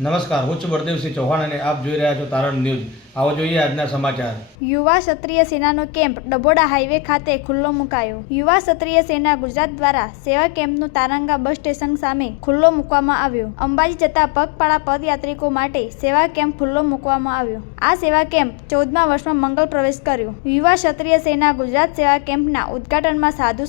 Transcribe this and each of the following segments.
નમસ્કાર, હું બળદેવસિંહ ચૌહાણ અને આપ જોઈ રહ્યા છો તારણ ન્યૂઝ. આવો જોઈએ આજના સમાચાર. યુવા ક્ષત્રિય સેનાનો કેમ્પ ડબોડા હાઈવે ખાતે ખુલ્લો મુકાયો. યુવા ક્ષત્રિય સેના ગુજરાત દ્વારા સેવા કેમ્પનું તારંગા બસ સ્ટેશન સામે ખુલ્લો મૂકવામાં આવ્યો. અંબાજી જતા પગપાળા પદયાત્રિકો માટે સેવા કેમ્પ ખુલ્લો મૂકવામાં આવ્યો. આ સેવા કેમ્પ ચૌદમા વર્ષમાં મંગળ પ્રવેશ કર્યો. યુવા ક્ષત્રિય સેના ગુજરાત સેવા કેમ્પના ઉદ્ઘાટનમાં સાધુ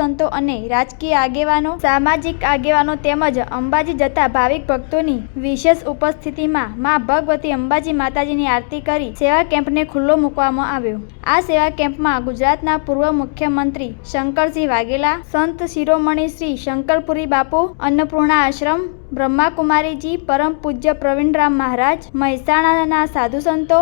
સંતો અને રાજકીય આગેવાનો, સામાજિક આગેવાનો તેમજ અંબાજી જતા ભાવિક ભક્તોની વિશેષ ઉપસ્થિતિમાં મા ભગવતી અંબાજી માતાજીની આરતી કરી સેવા કેમ્પને ખુલ્લો મૂકવામાં આવ્યો. આ સેવા કેમ્પમાં ગુજરાતના પૂર્વ મુખ્યમંત્રી શંકરસિંહ વાઘેલા, સંત શિરોમણી શ્રી શંકરપુરી બાપુ, અન્નપૂર્ણા આશ્રમ બ્રહ્માકુમારીજી પરમ પૂજ્ય પ્રવીણરામ મહારાજ, મહેસાણાના સાધુ સંતો,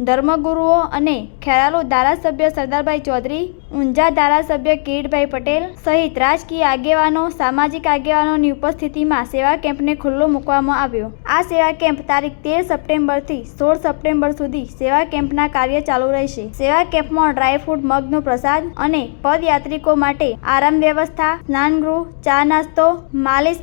ધર્મગુરુઓ અને ખેરાલુ ધારાસભ્ય સરદારભાઈ ચૌધરી, ઊંઝા ધારાસભ્ય કિરીટભાઈ પટેલ સહિત રાજકીય આગેવાનો, સામાજિક આગેવાનોની ઉપસ્થિતિમાં સેવા કેમ્પને ખુલ્લો મૂકવામાં આવ્યો. આ સેવા કેમ્પ તારીખ તેર સપ્ટેમ્બરથી સોળ સપ્ટેમ્બર સુધી સેવા કેમ્પના કાર્ય ચાલુ રહેશે. સેવા કેમ્પમાં ડ્રાયફ્રૂટ મગનો પ્રસાદ અને પદયાત્રિકો માટે આરામ વ્યવસ્થા, સ્નાનગૃહ, ચા નાસ્તો, માલિશ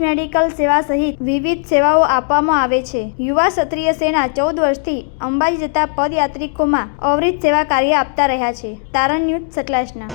મેડિકલ સેવા સહિત વિવિધ સેવાઓ આપવામાં આવે છે. યુવા ક્ષત્રિય સેના ચૌદ વર્ષથી અંબાજી જતા પદયાત્રિકોમાં અવરિત સેવા કાર્ય આપતા રહ્યા છે. તારણ ન્યૂઝ સતલાસના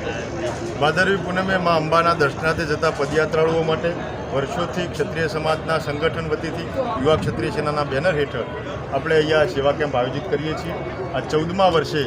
ભાદરવી પૂનમે માં અંબાના દર્શનાર્થે જતા પદયાત્રાળુઓ માટે વર્ષોથી ક્ષત્રિય સમાજના સંગઠન વતીથી યુવા ક્ષત્રિય સેનાના બેનર હેઠળ આપણે અહીંયા સેવા કેમ્પ આયોજિત કરીએ છીએ. આ ચૌદમા વર્ષે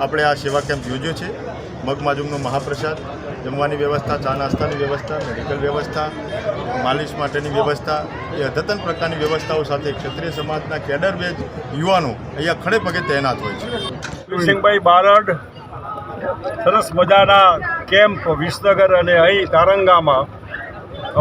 આપણે આ સેવા કેમ્પ યોજ્યો છે. મગમાજુમનો મહાપ્રસાદ જમવાની વ્યવસ્થા, ચા નાસ્તાની વ્યવસ્થા મેડિકલ વ્યવસ્થા, માલિશ માટેની વ્યવસ્થા, એ અદ્યતન પ્રકારની વ્યવસ્થાઓ સાથે ક્ષત્રિય સમાજના કેડર બેજ યુવાનો અહીંયા ખડે પગે તૈનાત હોય છે. સિંહભાઈ બારડ, સરસ મજાના કેમ્પ વિસનગર અને અહીં તારંગામાં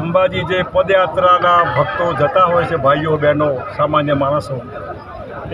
અંબાજી જે પદયાત્રાના ભક્તો જતા હોય છે, ભાઈઓ, બહેનો, સામાન્ય માણસો.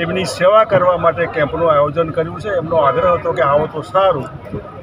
એમની સેવા કરવા માટે કેમ્પનું આયોજન કર્યું છે. એમનો આગ્રહ હતો કે આવો તો સારું.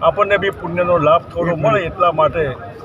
આપણને બી પુણ્યનો લાભ થોડો મળે એટલા માટે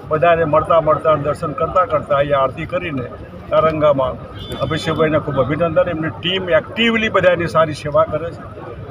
બધાને મળતા મળતા દર્શન કરતાં કરતાં અહીંયા આરતી કરીને તારંગામાં અભિષેકભાઈને ખૂબ અભિનંદન. એમની ટીમ એક્ટિવલી બધાની સારી સેવા કરે છે.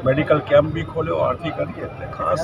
મેડિકલ કેમ્પ બી ખોલ્યો, આરતી કરી એટલે ખાસ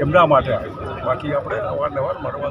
એમના માટે આવ્યું. બાકી આપણે અવારનવાર મળવા